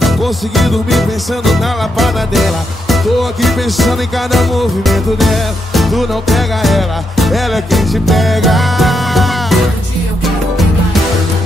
Não consegui dormir pensando na lapada dela. Tô aqui pensando em cada movimento dela. Tu não pega ela, ela é quem te pega.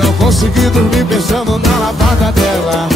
Não consegui dormir pensando na lapada dela.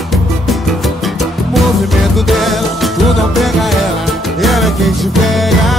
movimento dela, tu não pega ela, ela é quem te pega.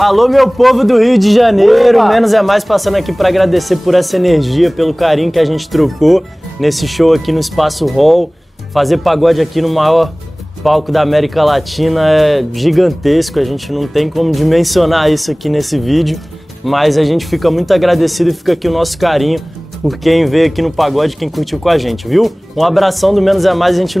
Alô, meu povo do Rio de Janeiro. Opa. Menos é mais passando aqui para agradecer por essa energia, pelo carinho que a gente trocou nesse show aqui no Espaço Hall. Fazer pagode aqui no maior palco da América Latina é gigantesco. A gente não tem como dimensionar isso aqui nesse vídeo, mas a gente fica muito agradecido e fica aqui o nosso carinho por quem veio aqui no pagode, quem curtiu com a gente, viu? Um abração do Menos é Mais, a gente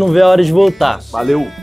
não vê a hora de voltar. Valeu!